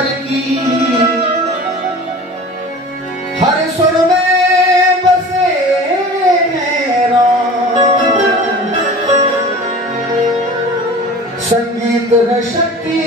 ईश्वर की। हर सुर में बसे संगीत शक्ति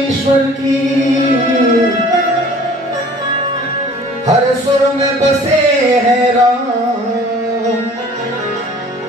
ईश्वर की। हर सुर में बसे हैं राम।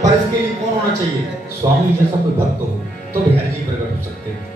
पर इसके लिए कौन होना चाहिए? स्वामी जैसा कोई भक्त हो तो बिहार जी प्रकट हो सकते हैं।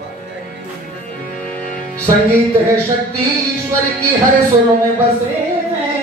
संगीत है शक्ति, ईश्वर की हर सुर में बसे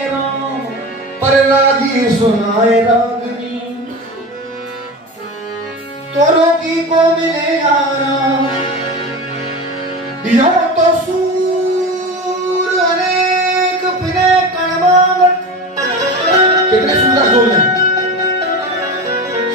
राम। पर रागी सुनाए रागनी तो रोगी को मिले आराम। यो तो सूर अनेक फिरे कणवांगत कितने सूरदास बोल रहे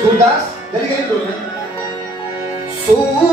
सूरदास गली गली बोल रहे सूर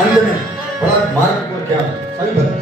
अंत में बड़ा मार्ग और क्या? सभी भक्त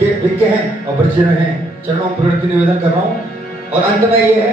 के विज्ञ हैं और परिचय हैं। चरणों प्रवृत्ति निवेदन कर रहा हूँ। और अंत में ये है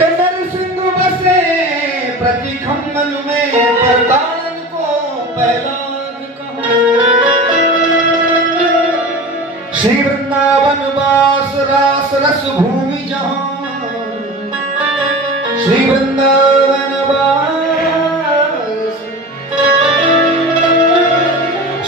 कंदर सिंह बसे प्रति खम्बन में परदान को पहलान कहा। श्री वृंदावन वास रास रस भूमि जहाँ श्री वृंदावन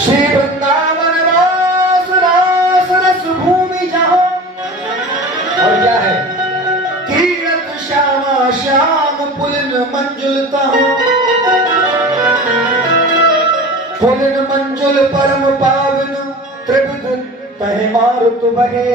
श्री वृंदावन रास भूमि कीरत श्यामा श्याम पुलिन मंजुलता मंजुल परम पावन त्रिविध तह मारुत बहे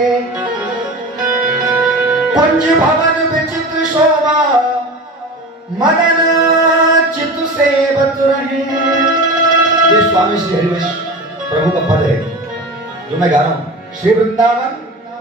कुंज भवन विचित्र शोभा मदन चित सेवत रहे। ये स्वामी श्री हरिवंश प्रभु का पद है, जो मैं गा रहा हूँ। श्री वृंदावन,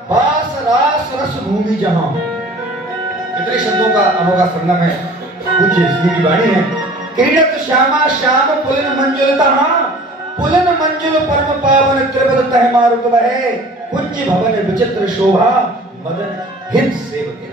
बास, रास, रस, भूमि, जहाँ। कितने शब्दों का अनोखा संगम है कुछ इसकी वाणी है। किरणत श्यामा, श्याम, पुलिन मंजुल तहा। पुलिन मंजुल परम पावन त्रिपद तह मारुत बहे कुंज भवन विचित्र शोभा, मदन हित सेवक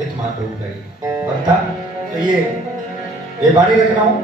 हित मान प्रभु करी बनता तो ये ये वाणी रख रहा हूँ।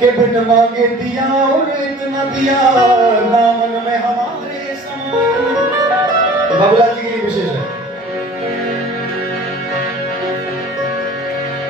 के बिन मांगे दिया और इतना दिया, नामन में हमारे ये बाबूलाल जी के लिए विशेष है।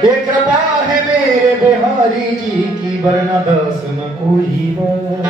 ये कृपा है मेरे बिहारी जी की, वरना दस न कोई बात।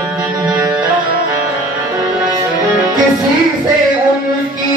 किसी से उनकी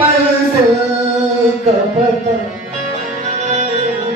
मंजिल का पता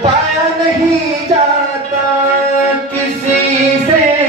पाया नहीं जाता किसी से।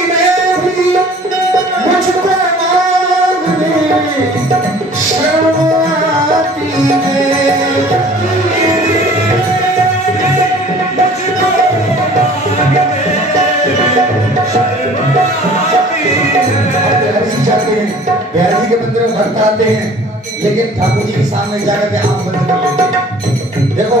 मंदिर आते हैं, लेकिन ठाकुर जी के सामने जाकर के आँख बंद कर लेते हैं। देखो,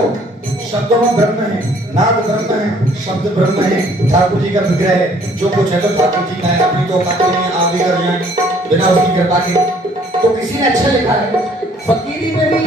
शब्दों में ब्रह्म है, नाद ब्रह्म है, शब्द ब्रह्म है। ठाकुर जी का विग्रह है, जो कुछ है तो ठाकुर जी का है, अपनी तो औकात नहीं आप भी कर जाए, बिना उसकी कृपा के। तो किसी ने अच्छा लिखा है। फकीरी में भी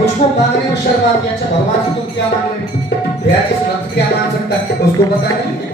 मुझको मांगने में शर्म आती है। अच्छा भगवान से तुम क्या मांग रहे हो? भैया भक्त क्या मांग सकता है? उसको पता नहीं है।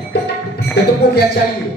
कि तुमको क्या चाहिए?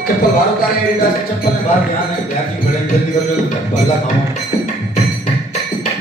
चप्पल बाहर उतारे एडिडास की चप्पल। में बाहर ध्यान है भैया जी बड़े जल्दी कर लो बल्ला खाओ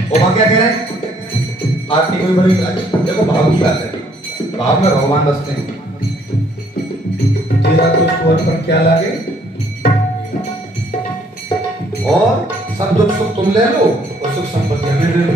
वो वहाँ क्या कह रहे हैं? आरती कोई बड़ी देखो भाव की बात है। भाव में भगवान बसते हैं। तेरा तो स्वर पर क्या लागे? और सब दुख सुख तुम ले लो, और सुख संपत्ति हमें दे दो।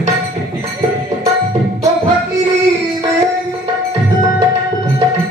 तो फकीरी में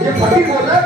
ये फकीर बोल रहा है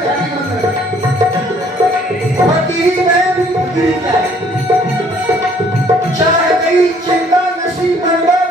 चाहे कई चिंता नसी बंद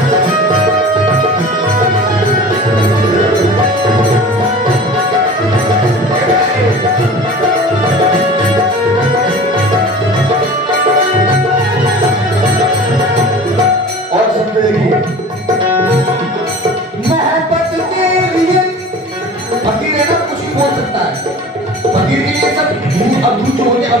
भी है फकीर के लिए सब धूत अद्भुत जो होते हैं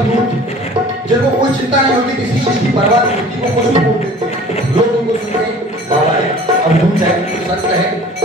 जिनको कोई चिंता नहीं होती, किसी चीज़ की परवाह नहीं होती, वो कुछ बोल देते लोग उनको सुनते हैं, बाबा है अद्भुत है, सत्य है।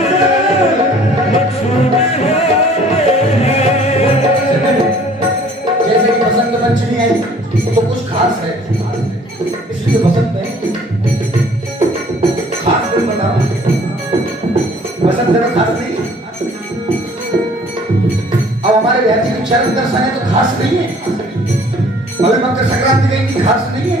अभी मकर संक्रांति का इनकी खास नहीं है।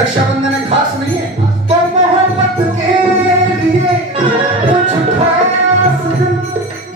रक्षाबंधन है खास नहीं है। तो मोहब्बत के लिए कुछ खास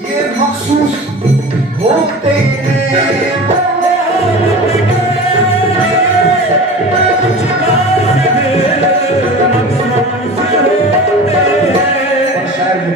ये मखसूस होते हैं।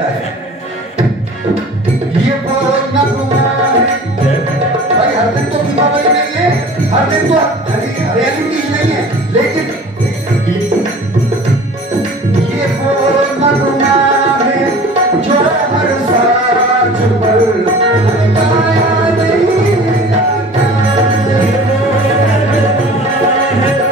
है। ये बहुत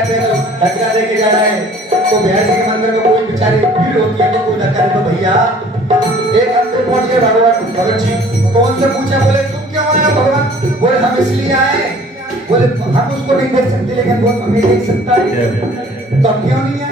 है फिर ढकना लेके रहा है। तो बिहार के मंदिर में कोई बेचारी भीड़ होती है तो कोई धक्का नहीं तो भैया एक अंदर पहुँच गए भगवान। भगत जी तो उनसे पूछे बोले तुम क्यों आया भगवान? बोले हम इसलिए आए बोले हम उसको नहीं देख सकते लेकिन वो हमें देख सकता है। तो क्यों नहीं है?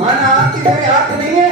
माना आपकी मेरे हाथ नहीं है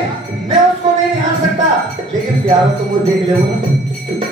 मैं उसको नहीं निहार सकता। लेकिन प्यार तो वो देख ले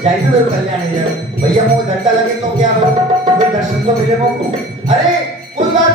जाइए मेरे कल्याण भैया मुझे धक्का लगे तो क्या करो? दर्शन तो मिले मुझको अरे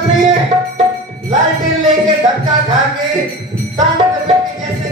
नहीं है। लालटेन लेके धक्का खा के टांग दबे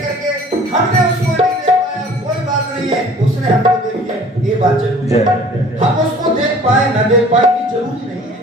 करके हमने उसको नहीं देख पाया कोई बात नहीं है। उसने हमको दे दिया। ये बात ज़रूरी है। हम उसको देख पाए ना देख पाए ये ज़रूरी नहीं है।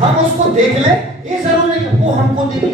हम उसको देख ले ये ज़रूरी नहीं वो हमको देख ले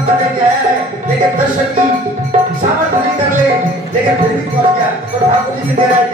लेकिन दर्शन की सामर्थ्य नहीं कर ले लेकिन फिर भी क्या ठाकुर जी से कह रहा है।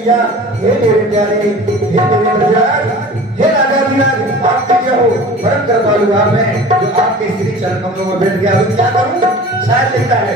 कन्हैया हे मेरे प्यारे, हे मेरे प्रजाग हे राजा धीराज आपके लिए हो परम कृपालु आप हैं जो आपके श्री चरण कमलों में बैठ गया। हूँ क्या करूँ? शायद लिखता है,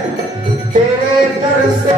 तेरे दर से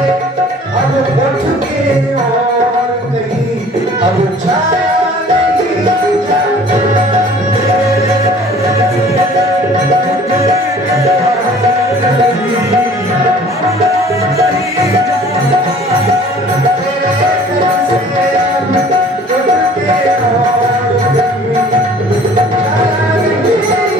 अब उठ के और कहीं, अब छाया